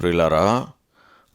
ప్రిలరా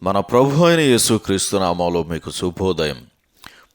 మన ప్రభు అయిన యేసుక్రీస్తు నామంలో మీకు శుభోదయం.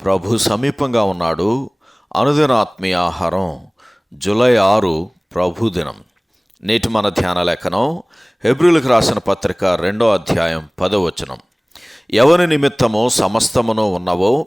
ప్రభు సమీపంగా ఉన్నాడు. అనుదిన ఆత్మీయ ఆహారం జూలై ఆరు ప్రభు దినం. నేటి మన ధ్యాన లేఖనం హెబ్రిలకు రాసిన పత్రిక రెండో అధ్యాయం పదవచనం ఎవని నిమిత్తమో సమస్తమును ఉన్నవో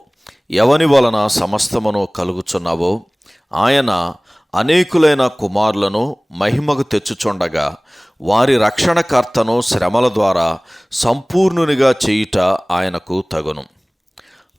ఎవని వలన సమస్తమును కలుగుచున్నావో ఆయన అనేకులైన కుమారులను మహిమకు తెచ్చుచుండగా వారి రక్షణకర్తను శ్రమల ద్వారా సంపూర్ణునిగా చేయుట ఆయనకు తగును.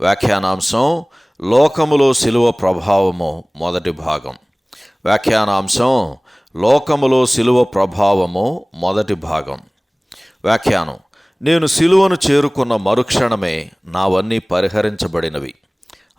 వ్యాఖ్యానాంశం లోకములో శిలువ ప్రభావము మొదటి భాగం. వ్యాఖ్యానాంశం లోకములో శిలువ ప్రభావము మొదటి భాగం. వ్యాఖ్యానం నేను శిలువను చేరుకున్న మరుక్షణమే నావన్నీ పరిహరించబడినవి.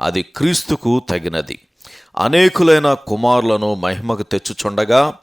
అది క్రీస్తుకు తగినది. అనేకులైన కుమారులను మహిమకు తెచ్చుచుండగా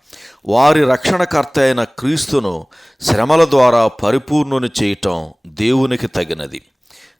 వారి రక్షణకర్త అయిన క్రీస్తును శ్రమల ద్వారా పరిపూర్ణుని చేయటం దేవునికి తగినది.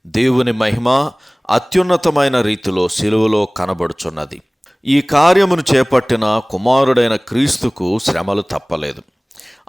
దేవుని మహిమ అత్యున్నతమైన రీతిలో సిలువలో కనబడుచున్నది. ఈ కార్యమును చేపట్టిన కుమారుడైన క్రీస్తుకు శ్రమలు తప్పలేదు.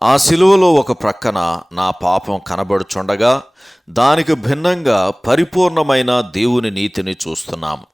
ఆ సిలువలో ఒక ప్రక్కన నా పాపం కనబడుచుండగా దానికి భిన్నంగా పరిపూర్ణమైన దేవుని నీతిని చూస్తున్నాం.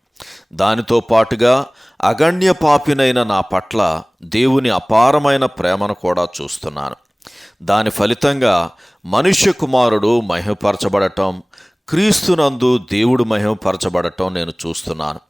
దానితో పాటుగా అగణ్య పాపినైన నా పట్ల దేవుని అపారమైన ప్రేమను కూడా చూస్తున్నాను. దాని ఫలితంగా మనుష్య కుమారుడు మహిమపరచబడటం క్రీస్తునందు దేవుడు మహిమపరచబడటం నేను చూస్తున్నాను.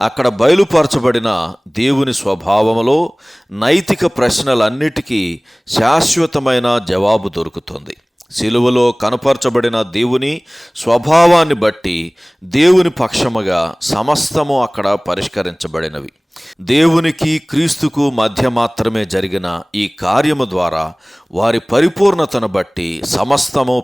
అక్కడ బయలుపరచబడిన దేవుని స్వభావములో నైతిక ప్రశ్నలన్నిటికీ శాశ్వతమైన జవాబు దొరుకుతుంది. శిలువలో కనపరచబడిన దేవుని స్వభావాన్ని బట్టి దేవుని పక్షముగా సమస్తము అక్కడ పరిష్కరించబడినవి. దేవునికి క్రీస్తుకు మధ్య మాత్రమే జరిగిన ఈ కార్యము ద్వారా వారి పరిపూర్ణతను బట్టి సమస్తము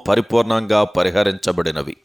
పరిపూర్ణంగా పరిహరించబడినవి.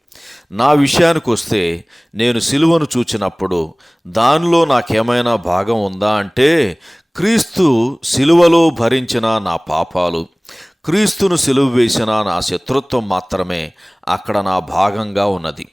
నా విషయానికి వస్తే నేను సిలువను చూచినప్పుడు దానిలో నాకేమైనా భాగం ఉందా అంటే క్రీస్తు సిలువలో భరించిన నా పాపాలు. క్రీస్తును సిలువ వేసిన నా శత్రుత్వం మాత్రమే అక్కడ నా భాగంగా ఉన్నది.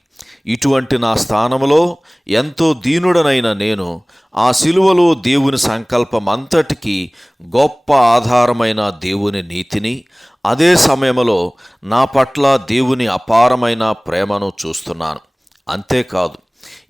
ఇటువంటి నా స్థానంలో ఎంతో దీనుడనైన నేను ఆ సిలువలో దేవుని సంకల్పం అంతటికీ గొప్ప ఆధారమైన దేవుని నీతిని అదే సమయంలో నా పట్ల దేవుని అపారమైన ప్రేమను చూస్తున్నాను. అంతేకాదు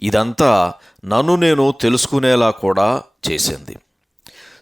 ఇదంతా నన్ను నేను తెలుసుకునేలా కూడా చేసింది.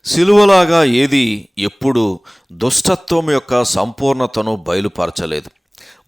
సిలువలాగా ఏది ఎప్పుడు దుష్టత్వం యొక్క సంపూర్ణతను బయలుపరచలేదు.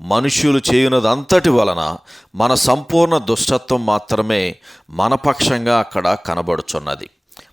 మనుష్యులు చేయునదంతటి వలన మన సంపూర్ణ దుష్టత్వం మాత్రమే మన పక్షంగా అక్కడ కనబడుచున్నది.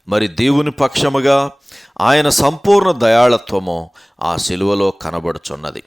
మరి దేవుని పక్షముగా ఆయన సంపూర్ణ దయాళత్వము ఆ సిలువలో కనబడుచున్నది.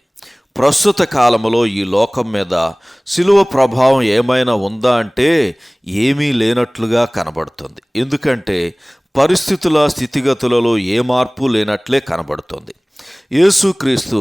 ప్రస్తుత కాలములో ఈ లోకం మీద సిలువ ప్రభావం ఏమైనా ఉందా అంటే ఏమీ లేనట్లుగా కనబడుతుంది. ఎందుకంటే పరిస్థితుల స్థితిగతులలో ఏ మార్పు లేనట్లే కనబడుతుంది. యేసుక్రీస్తు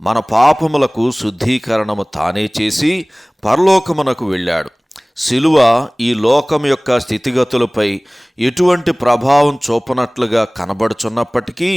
మన పాపములకు శుద్ధీకరణము తానే చేసి పరలోకమునకు వెళ్ళాడు. శిలువ ఈ లోకం యొక్క స్థితిగతులపై ఎటువంటి ప్రభావం చూపనట్లుగా కనబడుచున్నప్పటికీ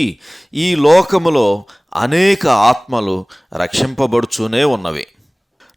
ఈ లోకములో అనేక ఆత్మలు రక్షింపబడుచూనే ఉన్నవి.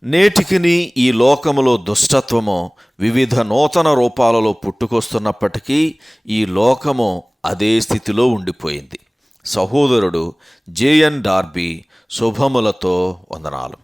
నేటికిని ఈ లోకములో దుష్టత్వము వివిధ నూతన రూపాలలో పుట్టుకొస్తున్నప్పటికీ ఈ లోకము అదే స్థితిలో ఉండిపోయింది. సహోదరుడు జేఎన్ డార్బీ శుభములతో వందనాలు.